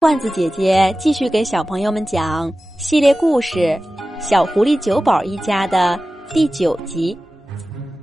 罐子姐姐继续给小朋友们讲系列故事《小狐狸九宝一家》的第九集《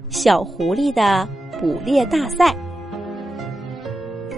小狐狸的捕猎大赛》。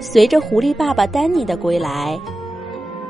随着狐狸爸爸丹尼的归来，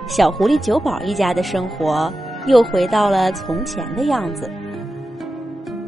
小狐狸九宝一家的生活又回到了从前的样子。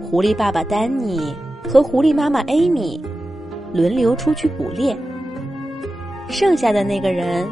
狐狸爸爸丹尼和狐狸妈妈艾米轮流出去捕猎，剩下的那个人。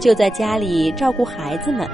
就在家里照顾孩子们。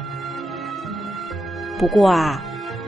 不过啊，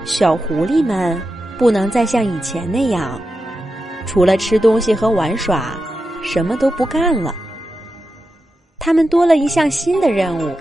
小狐狸们不能再像以前那样，除了吃东西和玩耍，什么都不干了。他们多了一项新的任务，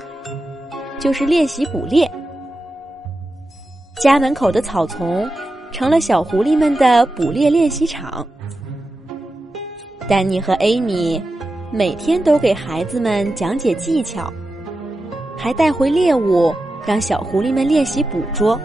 就是练习捕猎。家门口的草丛成了小狐狸们的捕猎练习场。丹尼和艾米每天都给孩子们讲解技巧。还带回猎物，让小狐狸们练习捕捉。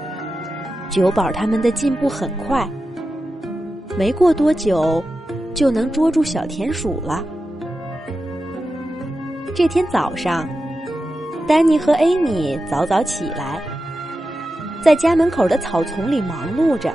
九宝他们的进步很快，没过多久就能捉住小田鼠了。这天早上，丹尼和艾米早早起来，在家门口的草丛里忙碌着，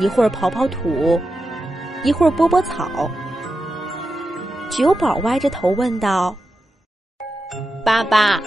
一会儿刨刨土，一会儿拨拨草。九宝歪着头问道。爸爸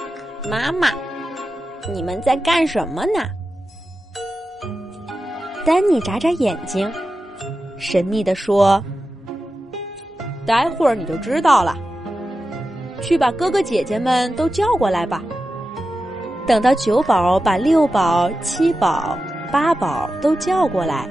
妈妈，你们在干什么呢？丹尼眨眨眼睛，神秘的说：“待会儿你就知道了。去把哥哥姐姐们都叫过来吧。等到九宝把六宝、七宝、八宝都叫过来，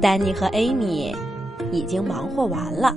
丹尼和艾米已经忙活完了。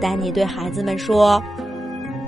丹尼对孩子们说。”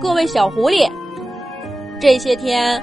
各位小狐狸，这些天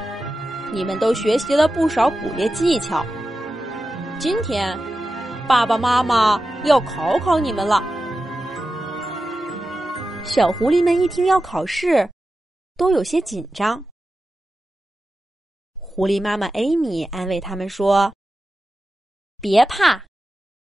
你们都学习了不少捕猎技巧。今天爸爸妈妈要考考你们了。小狐狸们一听要考试，都有些紧张。狐狸妈妈艾米安慰他们说：“别怕，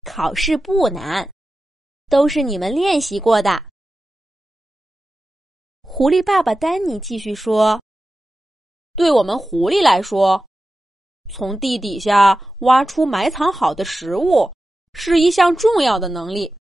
考试不难，都是你们练习过的。”狐狸爸爸丹尼继续说：“对我们狐狸来说，从地底下挖出埋藏好的食物是一项重要的能力。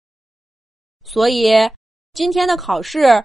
所以，今天的考试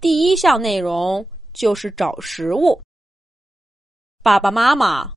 第一项内容就是找食物。爸爸妈妈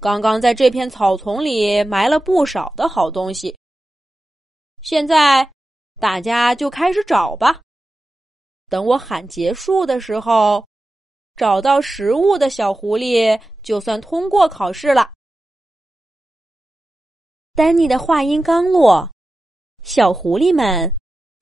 刚刚在这片草丛里埋了不少的好东西。现在，大家就开始找吧。”等我喊结束的时候，找到食物的小狐狸就算通过考试了。丹尼的话音刚落，小狐狸们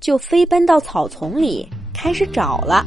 就飞奔到草丛里开始找了。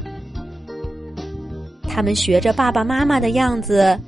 他们学着爸爸妈妈的样子，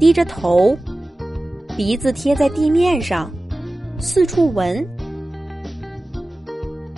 低着头，鼻子贴在地面上，四处闻。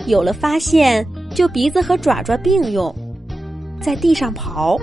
有了发现。就鼻子和爪爪并用，在地上刨。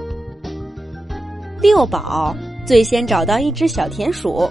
六宝最先找到一只小田鼠，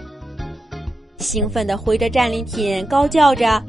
兴奋的挥着战利品，高叫着：“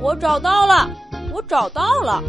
我找到了！我找到了！”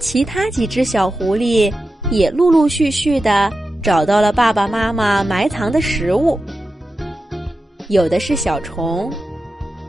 其他几只小狐狸也陆陆续续的找到了爸爸妈妈埋藏的食物，有的是小虫，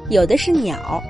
有的是鸟。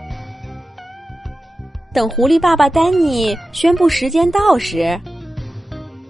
等狐狸爸爸丹尼宣布时间到时，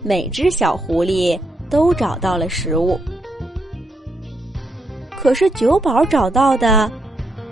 每只小狐狸都找到了食物。可是酒宝找到的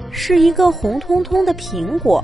是一个红彤彤的苹果，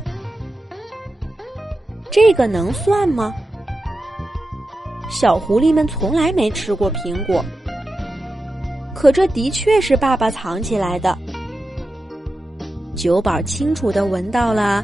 这个能算吗？小狐狸们从来没吃过苹果，可这的确是爸爸藏起来的。酒宝清楚的闻到了。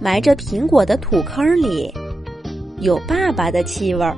埋着苹果的土坑里，有爸爸的气味儿。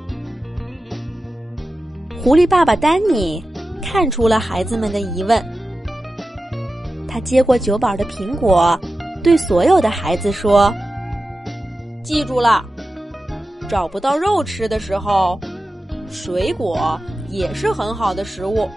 狐狸爸爸丹尼看出了孩子们的疑问，他接过酒保的苹果，对所有的孩子说：“记住了，找不到肉吃的时候，水果也是很好的食物。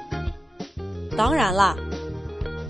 当然了，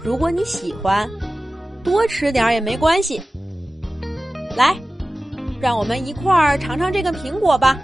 如果你喜欢，多吃点儿也没关系。”来，让我们一块儿尝尝这个苹果吧。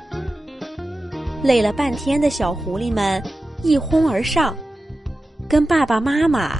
累了半天的小狐狸们一哄而上，跟爸爸妈妈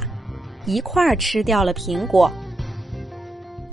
一块儿吃掉了苹果，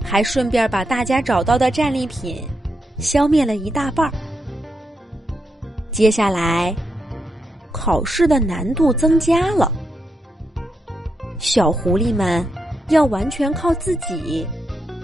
还顺便把大家找到的战利品消灭了一大半儿。接下来，考试的难度增加了，小狐狸们要完全靠自己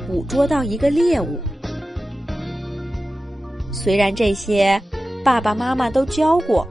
捕捉到一个猎物。虽然这些爸爸妈妈都教过，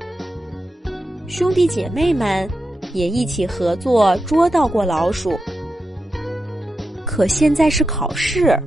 兄弟姐妹们也一起合作捉到过老鼠，可现在是考试，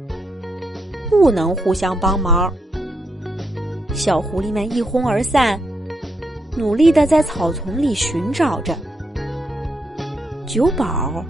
不能互相帮忙。小狐狸们一哄而散，努力的在草丛里寻找着。九宝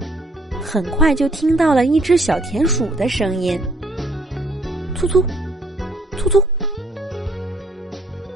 很快就听到了一只小田鼠的声音：“突突，突突。”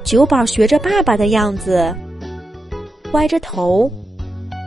九宝学着爸爸的样子，歪着头，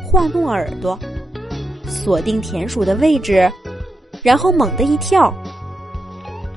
晃动耳朵，锁定田鼠的位置，然后猛地一跳，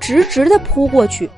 直直的扑过去。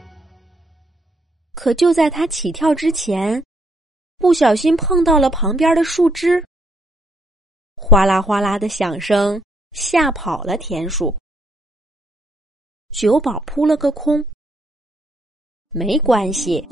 可就在他起跳之前，不小心碰到了旁边的树枝，哗啦哗啦的响声吓跑了田鼠。九宝扑了个空，没关系。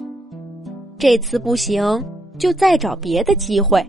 这次不行，就再找别的机会。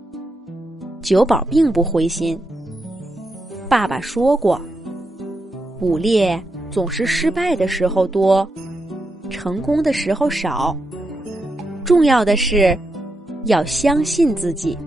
九宝并不灰心。爸爸说过，捕猎总是失败的时候多，成功的时候少。重要的是要相信自己。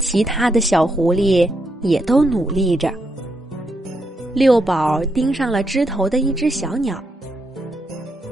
其他的小狐狸也都努力着。六宝盯上了枝头的一只小鸟。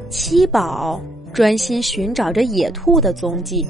七宝。专心寻找着野兔的踪迹。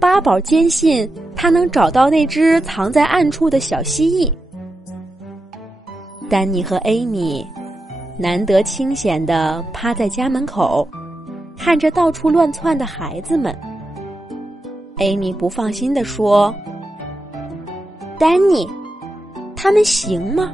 八宝坚信他能找到那只藏在暗处的小蜥蜴。丹尼和艾米难得清闲的趴在家门口，看着到处乱窜的孩子们。艾米不放心的说：“丹尼，他们行吗？”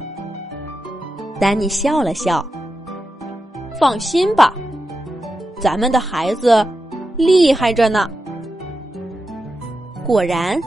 丹尼笑了笑：“放心吧。”咱们的孩子厉害着呢。果然，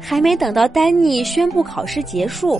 还没等到丹尼宣布考试结束，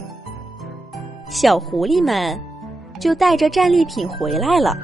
小狐狸们就带着战利品回来了。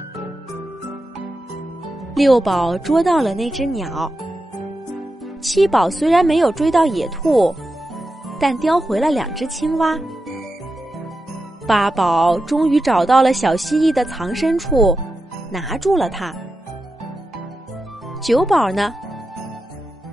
六宝捉到了那只鸟，七宝虽然没有追到野兔，但叼回了两只青蛙。八宝终于找到了小蜥蜴的藏身处。拿住了它。九宝呢？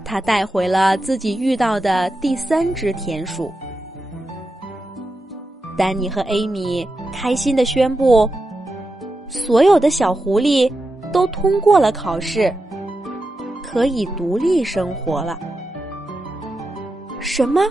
他带回了自己遇到的第三只田鼠。丹尼和艾米开心的宣布，所有的小狐狸都通过了考试，可以独立生活了。什么？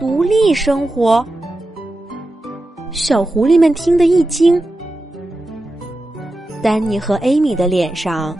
独立生活？小狐狸们听得一惊。丹尼和艾米的脸上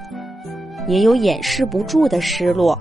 也有掩饰不住的失落，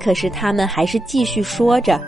可是他们还是继续说着：“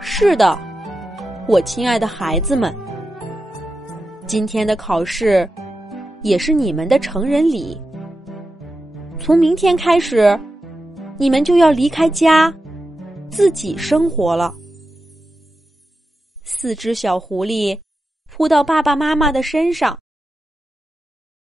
是的，我亲爱的孩子们，今天的考试也是你们的成人礼。从明天开始，你们就要离开家，自己生活了。”四只小狐狸扑到爸爸妈妈的身上。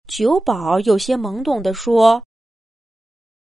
九宝有些懵懂的说：“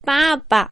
爸爸，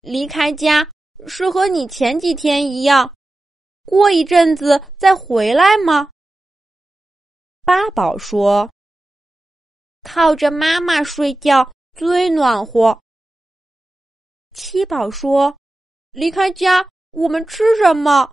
离开家是和你前几天一样，过一阵子再回来吗？”八宝说：“靠着妈妈睡觉最暖和。”七宝说：“离开家我们吃什么？”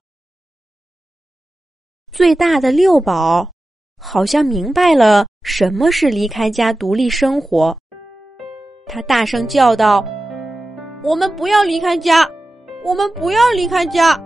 最大的六宝。好像明白了什么是离开家独立生活，他大声叫道：“我们不要离开家，我们不要离开家！”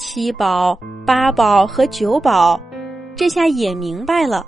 七宝、八宝和九宝这下也明白了。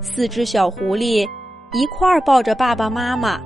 四只小狐狸一块儿抱着爸爸妈妈，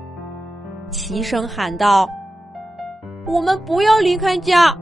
齐声喊道：“我们不要离开家，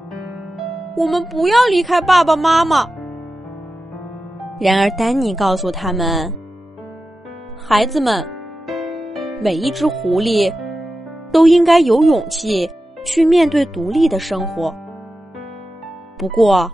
我们不要离开爸爸妈妈！”然而，丹尼告诉他们：“孩子们，每一只狐狸都应该有勇气去面对独立的生活。不过，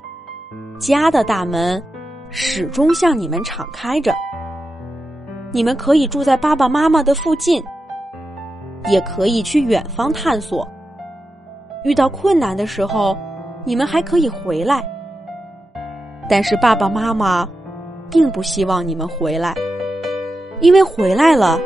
家的大门始终向你们敞开着。你们可以住在爸爸妈妈的附近，也可以去远方探索。遇到困难的时候，你们还可以回来。但是，爸爸妈妈。”并不希望你们回来，因为回来了，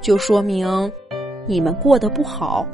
就说明你们过得不好。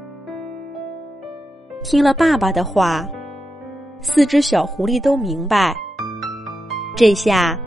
听了爸爸的话，四只小狐狸都明白，这下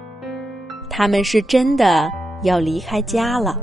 他们是真的要离开家了。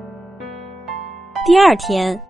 第二天，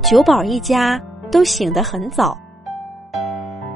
九宝一家都醒得很早，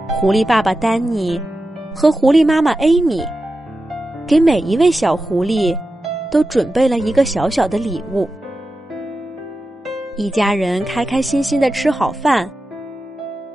狐狸爸爸丹尼和狐狸妈妈艾米。给每一位小狐狸都准备了一个小小的礼物。一家人开开心心的吃好饭，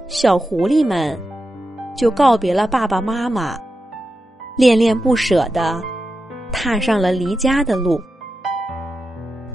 小狐狸们就告别了爸爸妈妈，恋恋不舍的踏上了离家的路。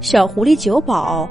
小狐狸九宝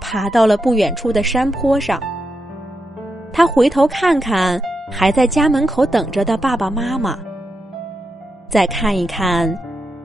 爬到了不远处的山坡上，他回头看看还在家门口等着的爸爸妈妈。再看一看，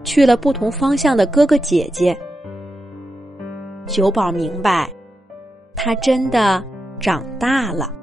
去了不同方向的哥哥姐姐。九宝明白，他真的长大了。